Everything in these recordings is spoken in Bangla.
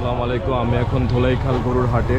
আসসালামু আলাইকুম, আমি এখন ধোলাইখাল গরুর হাটে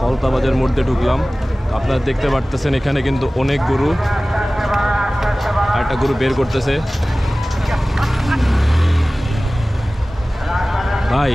কলতা বাজার মধ্যে ঢুকলাম। আপনারা দেখতে পারতেছেন এখানে কিন্তু অনেক গরু একটা গরু বের করতেছে। ভাই,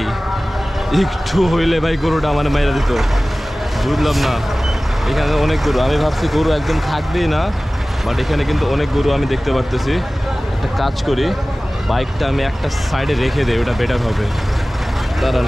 একটু হইলে ভাই গরুটা আমার মাইরা দিত। বুঝলাম না, এখানে অনেক গরু, আমি ভাবছি গরু একদম থাকবেই না, বাট এখানে কিন্তু অনেক গরু আমি দেখতে পারতেছি। একটা কাজ করি, বাইকটা আমি একটা সাইডে রেখে দেই, ওটা বেটার হবে। দাঁড়ান।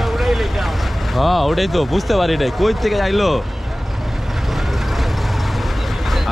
হ্যাঁ ওটাই তো, বুঝতে পারি এটাই কই থেকে আইলো?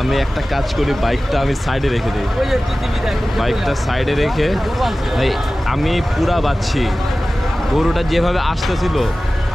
আমি একটা কাজ করি, বাইকটা আমি সাইডে রেখে দিই। বাইকটা সাইডে রেখে আমি পুরা বাচ্ছি। গরুটা যেভাবে আসতেছিল,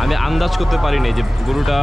আমি আন্দাজ করতে পারিনি যে গরুটা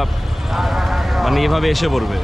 মানে এভাবে এসে পড়বে।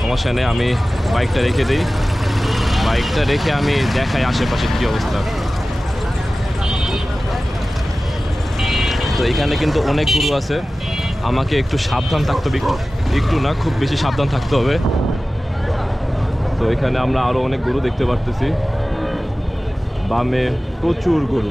সমস্যা নেই, আমি বাইকটা রেখে দিই। বাইকটা রেখে আমি দেখাই আশেপাশের কী অবস্থা। তো এখানে কিন্তু অনেক গরু আছে। আমাকে একটু সাবধান থাকতে হবে। একটু না, খুব বেশি সাবধান থাকতে হবে। তো এখানে আমরা আরও অনেক গরু দেখতে পারতেছি। বামে প্রচুর গরু।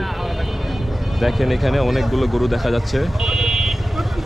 দেখেন এখানে অনেকগুলো গরু দেখা যাচ্ছে।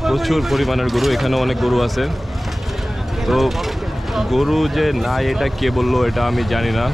প্রচুর পরিমাণের গরু, এখানে অনেক গরু আছে। তো গরু যে না এটা কে বলল, এটা আমি জানি না।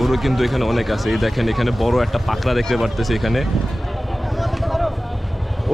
গরু কিন্তু এখানে অনেক আছে। এই দেখেন, এখানে বড় একটা পাকড়া দেখতে পারতেছি এখানে।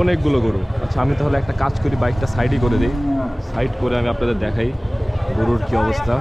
অনেকগুলো গরু। আচ্ছা আমি তাহলে একটা কাজ করি, বাইকটা সাইডই করে দিই। সাইড করে আমি আপনাদের দেখাই গরুর কি অবস্থা।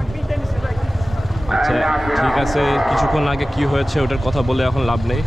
আচ্ছা ঠিক আছে, কিছুক্ষণ আগে কি হয়েছে ওটার কথা বলে এখন লাভ নেই।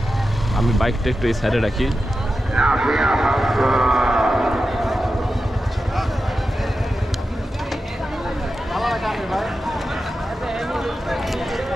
আমি বাইকটা একটু এই সাইডে রাখি।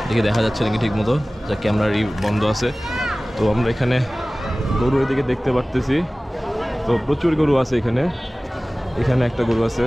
এদিকে দেখা যাচ্ছে নাকি ঠিক মতো। যা ক্যামেরার বন্ধ আছে। তো আমরা এখানে গরু এদিকে দেখতে পারতেছি। তো প্রচুর গরু আছে এখানে। এখানে একটা গরু আছে।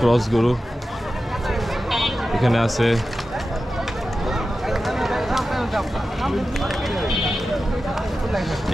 ক্রস গরু। এখানে আছে।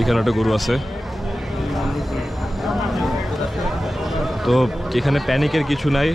এখানে একটা গরু আছে। তো এখানে প্যানিকের কিছু নাই।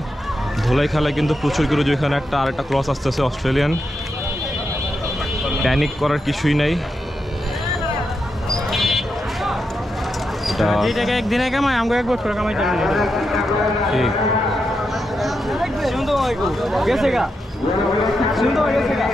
ধোলাই খেলায় কিন্তু প্রচুর গরু। যেখানে একটা আর একটা ক্রস আসতেছে, অস্ট্রেলিয়ান। প্যানিক করার কিছুই নাই। এটা যে টাকা একদিনে কামাই আমাকে এক বছর কামাইতে পারি ঠিক। সুন্দর গেছে গা সুন্দর গেছে গা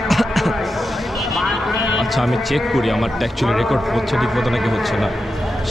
আচ্ছা আমি চেক করি আমারটা অ্যাকচুয়ালি রেকর্ড হচ্ছে ঠিক মতো নাকি হচ্ছে না।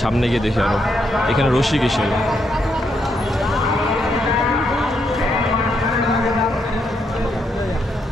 সামনে গিয়ে দেখি আরও। এখানে রশি কিসের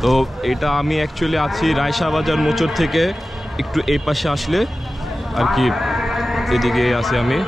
তো এটা আমি অ্যাকচুয়ালি আছি রায়শা বাজার মোচর থেকে একটু এই পাশে আসলে আর কি এদিকে আছি আমি।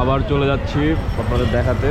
আবার চলে যাচ্ছি আপনাদের দেখাতে।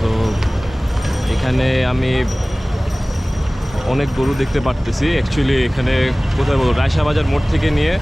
তো এখানে আমি অনেক গরু দেখতে পারতেছি। অ্যাকচুয়ালি এখানে কোথায় বলব? রায়শা বাজার মোড় থেকে নিয়ে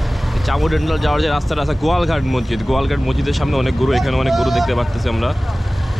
চামুডেন্টাল যাওয়ার যে রাস্তাটা আছে, গোয়ালঘাট মসজিদ। গোয়ালঘাট মসজিদের সামনে অনেক গরু, এখানে অনেক গরু দেখতে পারতেছি আমরা।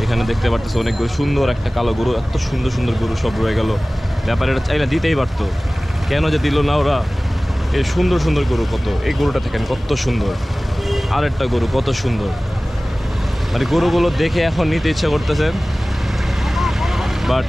এখানে দেখতে পারতেছি অনেক গরু, সুন্দর একটা কালো গরু, এত সুন্দর সুন্দর গরু সব রয়ে গেল। ব্যাপারে এটা চাইলে দিতেই পারতো। কেন যে দিল না ওরা? এই সুন্দর সুন্দর গরু কত? এই গরুটা দেখেন কত সুন্দর। আর একটা গরু কত সুন্দর। মানে গরুগুলো দেখে এখন নিতে ইচ্ছা করতেছে। বাট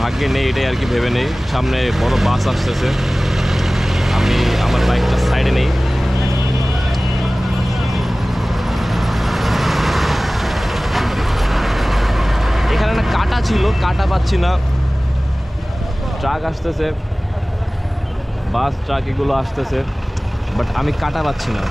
ভাগ্যে নেই, এটাই আর কি ভেবে নেই। সামনে বড় বাস আসতেছে। আমি আমার বাইকটা সাইডে নেই। এখানে না কাটা ছিল, কাটা পাচ্ছি না। ট্রাক আসতেছে, বাস, ট্রাক এগুলো আসতেছে বাট আমি কাটা পাচ্ছি না।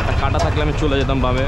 একটা কাটা থাকলে আমি চলে যেতাম বামে।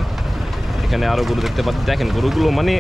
এখানে আরও গরু দেখতে পাচ্ছি। দেখেন গরুগুলো মানে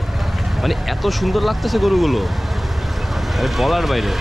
মানে এত সুন্দর লাগতেছে গরুগুলো। বলার বাইরে।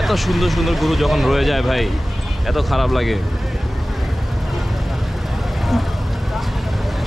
এত সুন্দর সুন্দর গরু যখন রয়ে যায় ভাই এত খারাপ লাগে।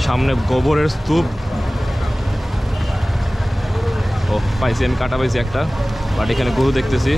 সামনে গোবরের স্তূপ। ও, পাইছি, আমি কাটা পাইছি একটা বাট এখানে গরু দেখতেছি।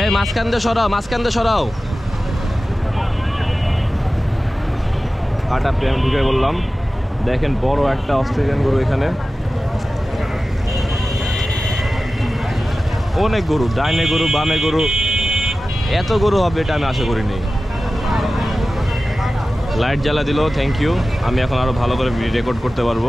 এই, মাঝখান দিয়ে সরাও, মাঝখান দিয়ে সরাও। কাটা প্রেম ঢুকে বললাম। দেখেন, বড় একটা অস্ট্রেলিয়ান গরু এখানে। অনেক গরু, ডাইনে গরু, বামে গরু, এত গরু হবে এটা আমি আশা করিনি। লাইট জ্বালা দিল থ্যাংক ইউ আমি এখন আরও ভালো করে রেকর্ড করতে পারব।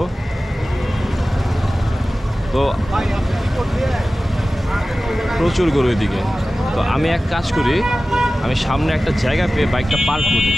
তো প্রচুর গরু এদিকে। তো আমি এক কাজ করি, আমি সামনে একটা জায়গা পেয়ে বাইকটা পার্ক করি।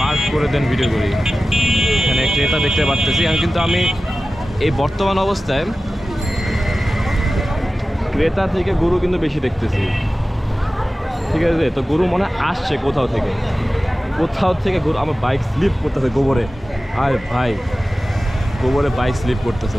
পার্ক করে দেন ভিডিও করি। এখানে ক্রেতা দেখতে পারতেছি। কিন্তু আমি এই বর্তমান অবস্থায় ক্রেতা থেকে গরু কিন্তু বেশি দেখতেছি। ঠিক আছে? তো গরু মনে আসছে কোথাও থেকে। কোথাও থেকে গরু, আমার বাইক স্লিপ করতেছে গোবরে। আর ভাই, গোবরে বাইক স্লিপ করতেছে।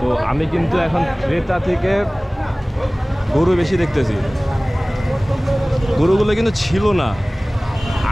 তো আমি কিন্তু এখন ক্রেতা থেকে গরু বেশি দেখতেছি। গরুগুলো কিন্তু ছিল না।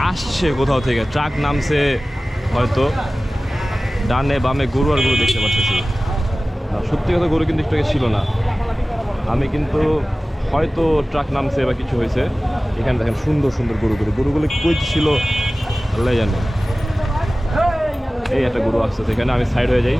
আসছে কোথাও থেকে। ট্রাক নামছে হয়তো। ডানে বামে গরু আর গরু দেখতে পাচ্ছি সত্যি কথা গরু কিন্তু একটু ছিল না। আমি কিন্তু হয়তো ট্রাক নামছে বা কিছু হয়েছে এখানে দেখেন সুন্দর সুন্দর গরুগুলো গরুগুলো কই ছিল আল্লাহ জানে। এই একটা গরু আসছে এখানে আমি সাইড হয়ে যাই।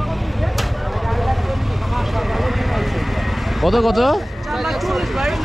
কত কত?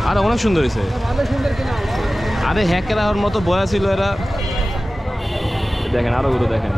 আরে অনেক সুন্দর হয়েছে। আরে ওর মতো বয়া ছিল এরা। দেখেন আরও গরু দেখেন।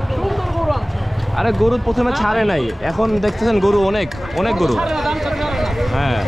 আরে গরু প্রথমে ছাড়ে নাই। এখন দেখতেছেন গরু অনেক অনেক গরু। হ্যাঁ।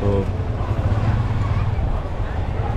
তো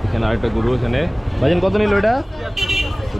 এখানে আরেকটা গরু এখানে। ভাইজান, কত নিল এটা?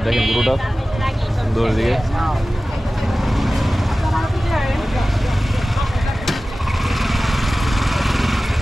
দেখেন গরুটা। দিকে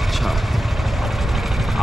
আচ্ছা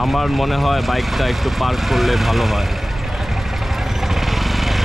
আমার মনে হয় বাইকটা একটু পার্ক করলে ভালো হয়।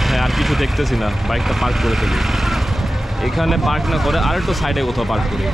হ্যাঁ আর কিছু দেখতেছি না, বাইকটা পার্ক করে ফেলি। এখানে পার্ক না করে আর একটু সাইডে কোথাও পার্ক করি।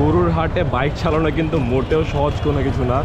গরুর হাটে বাইক চালানো কিন্তু মোটেও সহজ কোনো কিছু না।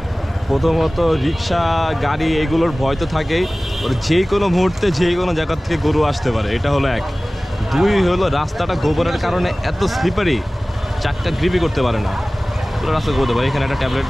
প্রথমত রিক্সা, গাড়ি এগুলোর ভয় তো থাকেই। যে কোনো মুহূর্তে যে কোনো জায়গার থেকে গরু আসতে পারে, এটা হলো এক। দুই হলো রাস্তাটা গোবরের কারণে এত স্লিপারি চারটা গ্রিপি করতে পারে না। পুরো রাস্তা করতে পারে এখানে একটা ট্যাবলেট।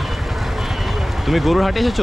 তুমি গরুর হাটে এসেছ?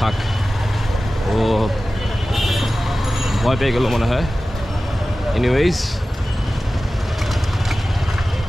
থাক। ও, ভয় পেয়ে গেল মনে হয়। এনিওয়েজ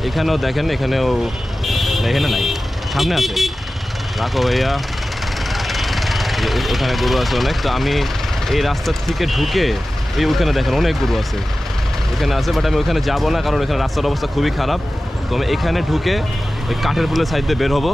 এখানেও দেখেন, এখানেও এখানে নাই। সামনে আছে। রাখো ভাইয়া। ওখানে গরু আছে অনেক। তো আমি এই রাস্তার থেকে ঢুকে এই ওখানে দেখেন অনেক গরু আছে। ওখানে আছে বাট আমি ওখানে যাব না, কারণ এখানে রাস্তার অবস্থা খুবই খারাপ। তো আমি এখানে ঢুকে ওই কাঠের পুলের সাইড দিয়ে বের হব।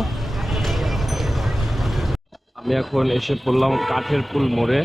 আমি এখন এসে পড়লাম কাঠের পুল মোড়ে।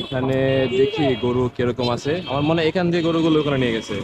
এখানে দেখি গরু কীরকম আছে। আমার মনে এখান দিয়ে গরুগুলো ওখানে নিয়ে গেছে।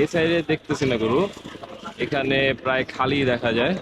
এই সাইডে দেখতেছি না গরু। এখানে প্রায় খালি দেখা যায়।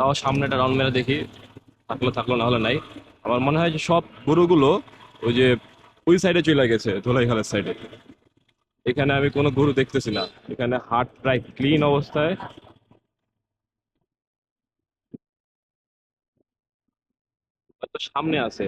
তাও সামনেটা রাউন্ড মেরে দেখি। থাকল থাকল, না হলে নাই। আমার মনে হয় যে সব গরুগুলো ওই যে, ওই সাইডে চলে গেছে, ধোলাইখালের সাইডে এখানে আমি কোনো গরু দেখতেছি না। এখানে হাট প্রায় ক্লিন অবস্থায়। সামনে আছে।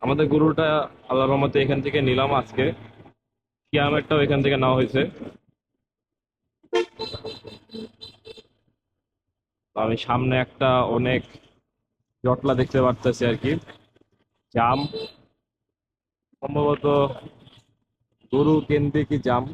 আমাদের গরুটা আল্লাহ রহমতে এখান থেকে নিলাম আজকে। কিয়ামেরটাও এখান থেকে নেওয়া হয়েছে। আমি সামনে একটা অনেক জটলা দেখতে পারতেছি আর কি। জাম। সম্ভবত গরু কেন্দ্রিক জাম?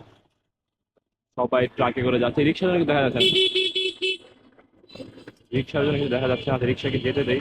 সবাই ট্রাকে করে যাচ্ছে। রিক্সার জন্য দেখা যাচ্ছে রিক্সার জন্য কিছু দেখা যাচ্ছে না। রিক্সাকে যেতে দেই।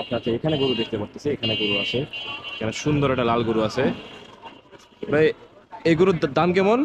আচ্ছা আচ্ছা এখানে গরু দেখতে পাচ্ছি এখানে গরু আছে। এখানে সুন্দর একটা লাল গরু আছে। ভাই, এই গরুর দাম কেমন?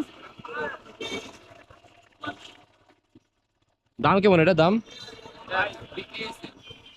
দাম কেমন এটা দাম?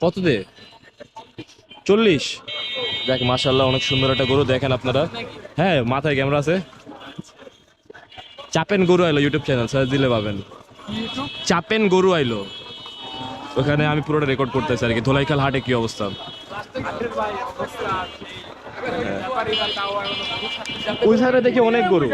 কত দে? চল্লিশ। দেখ মাশাল্লাহ অনেক সুন্দর একটা গরু দেখেন আপনারা। হ্যাঁ মাথায় ক্যামেরা আছে। চাপেন গরু আইলো ইউটিউব চ্যানেল সার্চ দিলে পাবেন। চাপেন গরু আইলো। ওখানে আমি পুরোটা রেকর্ড করতেছি আর কি। ধোলাইখাল হাটে কি অবস্থা? ওই সাইডে দেখি অনেক গরু।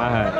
হ্যাঁ হ্যাঁ।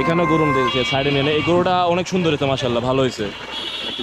এখানেও গরু দিয়েছে সাইডে নিয়ে এই গরুটা অনেক সুন্দর হয়েছে মাসাল্লাহ ভালো হয়েছে।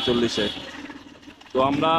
চল্লিশে। তো আমরা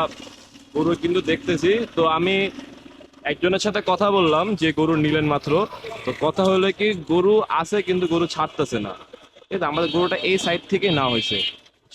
গরু কিন্তু দেখতেছি। তো আমি একজনের সাথে কথা বললাম যে গরু নিলেন মাত্র। তো কথা হলো কি, গরু আছে কিন্তু গরু ছাড়তেছে না। ঠিক আছে আমাদের গরুটা এই সাইড থেকে না হয়েছে।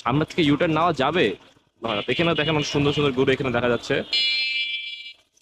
সামনে থেকে ইউটার নেওয়া যাবে? এখানে দেখেন অনেক সুন্দর সুন্দর গরু এখানে দেখা যাচ্ছে।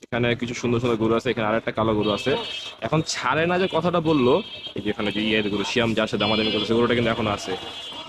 এখানে কিছু সুন্দর সুন্দর গরু আছে, এখানে আরেকটা কালো গরু আছে। এখন ছাড়ে না যে কথাটা বলল, এই যে এখানে যে ইয়ের গরু, শিয়াম যার সাথে দামাদামি করেছে গরুটা কিন্তু এখন আছে।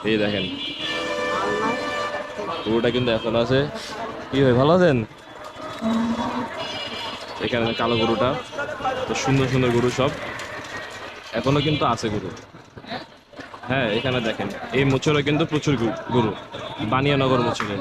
এই যে দেখেন গরুটা কিন্তু এখন আছে। কি হয় ভালো আছেন? এখানে কালো গরুটা, তো সুন্দর সুন্দর গরু সব। এখনও কিন্তু আছে গরু। হ্যাঁ এখানে দেখেন, এই মোচরে কিন্তু প্রচুর গরু- গরু। বানিয়ানগর মোচরে।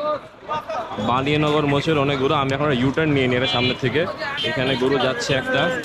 বানিয়ানগর মোচের অনেক গরু, আমি এখন ইউটার্ন নিয়ে নিয়ে সামনে থেকে। এখানে গরু যাচ্ছে একটা।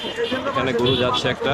এখানে গরু যাচ্ছে একটা।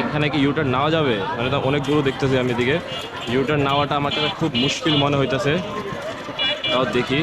এখানে কি ইউটার্ন নেওয়া যাবে? মানে তো অনেক গরু দেখতেছি আমি এদিকে। ইউটার্ন নেওয়াটা আমার কাছে খুব মুশকিল মনে হইতেছে। তাও দেখি।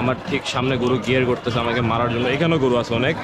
আমার ঠিক সামনে গরু গিয়ার করতেছে আমাকে মারার জন্য। এখানেও গরু আছে অনেক।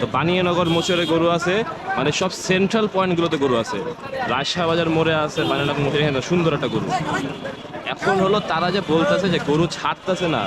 তো বানিয়ানগর মোচরে গরু আছে। মানে সব সেন্ট্রাল পয়েন্টগুলোতে গরু আছে। রাজশাহ বাজার মোড়ে আছে, বানিয়ানগর মোচরে সুন্দর একটা গরু। এখন হলো তারা যে বলতেছে যে গরু ছাড়তেছে না।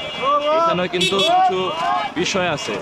এখানেও কিন্তু কিছু বিষয় আছে,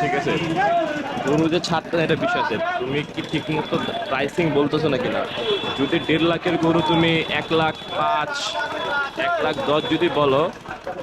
ঠিক আছে? গরু যে ছাড়তে এটা বিষয় আছে, তুমি কি ঠিক মতো প্রাইসিং বলতেছো নাকি না? যদি দেড় লাখের গরু তুমি এক লাখ পাঁচ, এক লাখ দশ যদি বলো,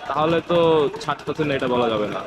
তাহলে তো ছাড়তেছে না এটা বলা যাবে না।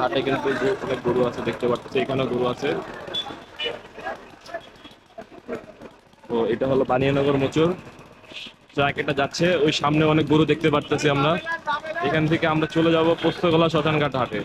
হাটে কিন্তু অনেক গরু আছে, দেখতে পাচ্ছি, এখানেও গরু আছে। তো এটা হলো বানিয়ানগর মোচর। ট্রাক এটা যাচ্ছে, ওই সামনে অনেক গরু দেখতে পারতেছি আমরা। এখান থেকে আমরা চলে যাব পোস্তগোলা শ্মশানঘাট হাটে।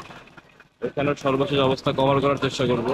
এখানের সর্বশেষ অবস্থা কভার করার চেষ্টা করব।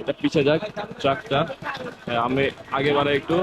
এটা পিছে যাক ট্রাকটা। হ্যাঁ, আমি আগে বারে একটু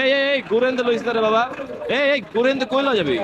এই এই গুরেন্দে লইস না রে বাবা। এই এই গুরেন্দে কই লো যাবি?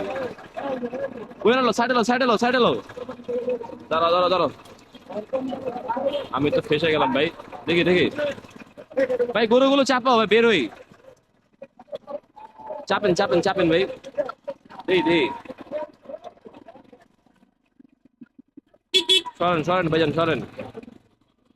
কই লো সাইডে লো সাইডে লো সাইডে লো। দাঁড়াও দাঁড়াও দাঁড়াও। আমি তো ফেসে গেলাম ভাই। দেখি দেখি। ভাই গরুগুলো চাপাও ভাই বের হই। চাপেন চাপেন চাপেন ভাই। দেই দেই। সরেন সরেন ভাইজান, সরেন।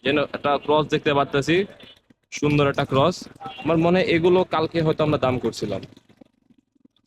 যেন একটা ক্রস দেখতে পারতেছি, সুন্দর একটা ক্রস আমার মনে এগুলো কালকে হয়তো আমরা দাম করছিলাম।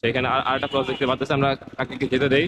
সেখানে আর আরেকটা ক্রস দেখতে পারতেছি, আমরা কাকে যেতে দেই।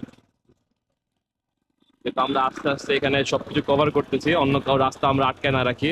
কিন্তু আমরা আস্তে আস্তে এখানে সবকিছু কভার করতেছি, অন্য কাউ রাস্তা আমরা আটকে না রাখি।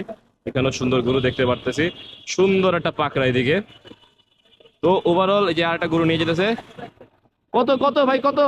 এখানেও সুন্দর গরু দেখতে পারতেছি। সুন্দর একটা পাকড়া এদিকে। তো ওভারঅল যে আরেকটা গরু নিয়ে যেতেছে। কত কত ভাই, কত?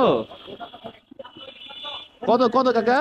কত কত কাকা?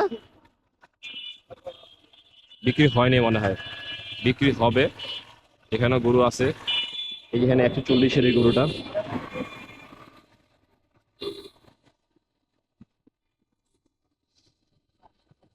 বিক্রি হয়নি মনে হয়। বিক্রি হবে। এখানে গরু আছে। এখানে একশো চল্লিশের এই গরুটা।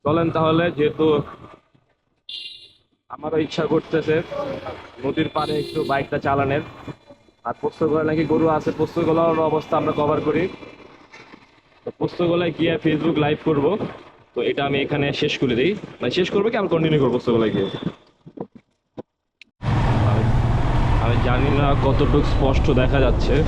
চলেন তাহলে, যেহেতু আমারও ইচ্ছা করতেছে নদীর পাড়ে একটু বাইকটা চালানোর। আর পোস্তগোলা নাকি গরু আছে পোস্তগোলার অবস্থা আমরা কভার করি। তো পোস্তগোলায় গিয়ে ফেসবুক লাইভ করব। তো এটা আমি এখানে শেষ করে দিই। মানে শেষ করব কি? আমি কন্টিনিউ করব পোস্তগোলায় গিয়ে। আমি- জানি না কতটুকু স্পষ্ট দেখা যাচ্ছে।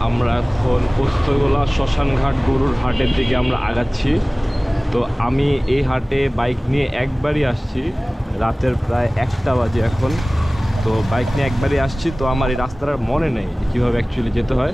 আমরা এখন পোস্তগোলা শ্মশানঘাট গরুর হাটের দিকে আমরা আগাচ্ছি। তো আমি এই হাটে বাইক নিয়ে একবারই আসছি। রাতের প্রায় একটা বাজে এখন। তো বাইক নিয়ে একবারই আসছি। তো আমার এই রাস্তাটার মনে নেই কীভাবে অ্যাকচুয়ালি যেতে হয়।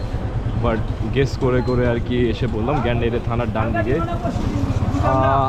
বাট গেস করে করে আর কি এসে বললাম। গ্যান্ডেরে থানার ডান দিকে।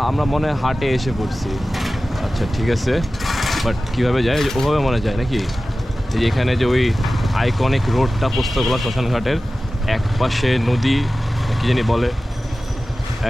আমরা মনে হাটে এসে পড়ছি। আচ্ছা ঠিক আছে। বাট কীভাবে যায়? ওভাবে মনে যায় নাকি? যে এখানে যে ওই আইকনিক রোডটা পোস্তগোলা শ্মশানঘাটের এক পাশে নদী, কি জানি বলে?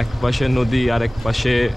এক পাশে নদী আর এক পাশে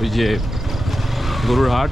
ওই যে গরুর হাট।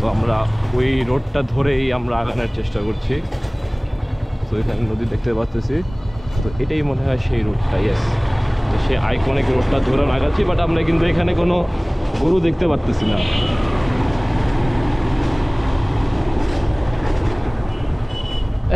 তো আমরা ওই রোডটা ধরেই আমরা আগানোর চেষ্টা করছি। তো এখানে নদী দেখতে পাচ্তেছি। তো এটাই মনে হয় সেই রোডটা ইয়েস তো সেই আইকনিক রোডটা ধরে লাগাচ্ছি বাট আমরা কিন্তু এখানে কোনো গরু দেখতে পারতেছি না।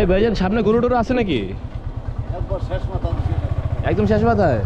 এই ভাইজান সামনে গরু টরু আছে নাকি? একদম শেষ মাথায়?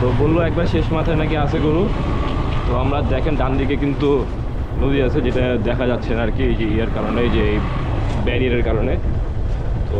তো বলল একবার শেষ মাথায় নাকি আছে গরু। তো আমরা দেখেন ডান দিকে কিন্তু নদী আছে যেটা দেখা যাচ্ছে না আর কি এই যে ইয়ার কারণে এই যে ব্যারিয়ারের কারণে। তো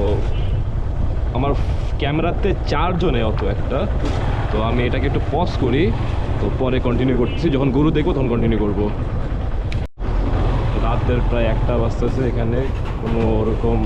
আমার ক্যামেরাতে চারজনে অত একটা। তো আমি এটাকে একটু পজ করি, তো পরে কন্টিনিউ করতেছি। যখন গরু দেখব তখন কন্টিনিউ করব। রাতের প্রায় একটা বাজতেছে এখানে। কোনো ওরকম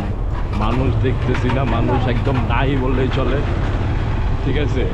মানুষ দেখতেছি না। মানুষ একদম নাই বললেই চলে। ঠিক আছে?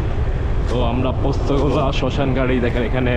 তো আমরা পোস্তগোলা শ্মশান গাড়ি দেখেন, এখানে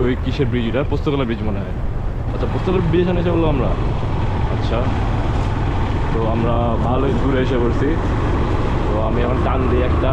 ওই কিসের ব্রিজ এটা? ব্রিজ মনে হয়। আচ্ছা পোস্তগোলা ব্রিজ এসে বলল আমরা। আচ্ছা। তো আমরা ভালোই দূরে এসে পড়ছি। তো আমি এখন টান দিই একটা।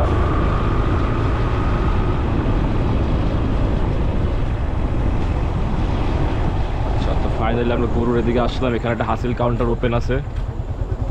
আচ্ছা তো ফাইনালি আমরা গরুর এদিকে আসলাম। এখানে একটা হাসিল কাউন্টার ওপেন আছে।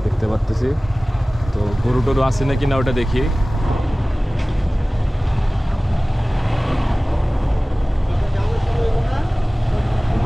দেখতে পাচ্তেছি। তো গরু টরু আছে নাকি না ওটা দেখি।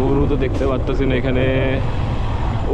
গরু তো দেখতে পারতেছি না এখানে।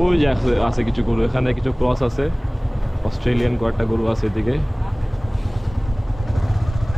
ওই যে আছে কিছু গরু। এখানে কিছু ক্রস আছে। অস্ট্রেলিয়ান কয়েকটা গরু আছে এদিকে।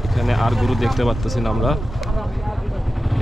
এখানে আর গরু দেখতে পারতেছি না আমরা।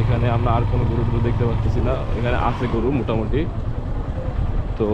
এখানে আমরা আর কোনো গরু দেখতে পাচ্ছি না। এখানে আছে গরু মোটামুটি। তো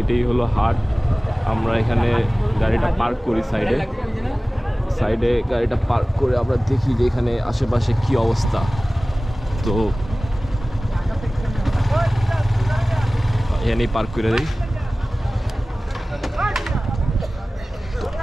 এটাই হলো হাট। আমরা এখানে গাড়িটা পার্ক করি সাইডে। সাইডে গাড়িটা পার্ক করে আমরা দেখি যে এখানে আশেপাশে কি অবস্থা। তো এখানেই পার্ক করে দিই।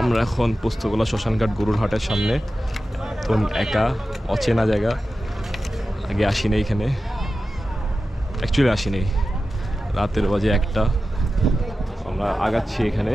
আমরা এখন পোস্তগোলা শ্মশানঘাট গরুর হাটের সামনে। তো একা, অচেনা জায়গা। আগে আসিনি এখানে। অ্যাকচুয়ালি আসিনি। রাতের বাজে একটা। আমরা আগাচ্ছি এখানে।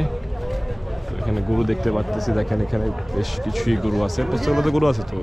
এখানে গরু দেখতে পাচ্তেছি দেখেন এখানে বেশ কিছুই গরু আছে। পোস্তগোলাতে গরু আছে তো?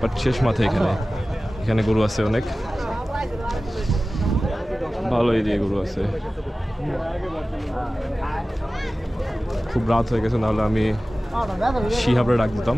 বাট শেষ মাথায় এখানে। এখানে গরু আছে অনেক। ভালো এরিয়া গরু আছে। খুব রাত হয়ে গেছে, নাহলে আমি শিহাবরে ডাক দিতাম।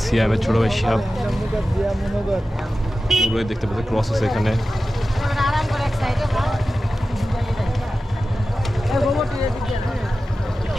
সিয়ামের ছোট ভাই শিহাব। পুরোই দেখতে পাচ্ছি ক্রস আছে এখানে।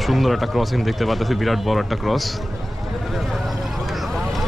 সুন্দর একটা ক্রসিং দেখতে পাচ্ছি বিরাট বড় একটা ক্রস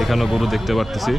এখানেও গরু দেখতে পারতেছি।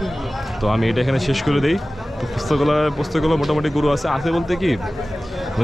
তো আমি এটা এখানে শেষ করে দিই। তো পুস্তকগুলো মোটামুটি গরু আছে আছে বলতে কি?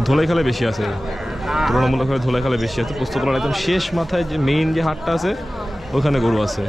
ধোলাই খালে বেশি আছে। তুলনামূলকভাবে খালে বেশি আছে পোস্তকলার একদম শেষ মাথায় যে মেইন যে হাটটা আছে, ওখানে গরু আছে।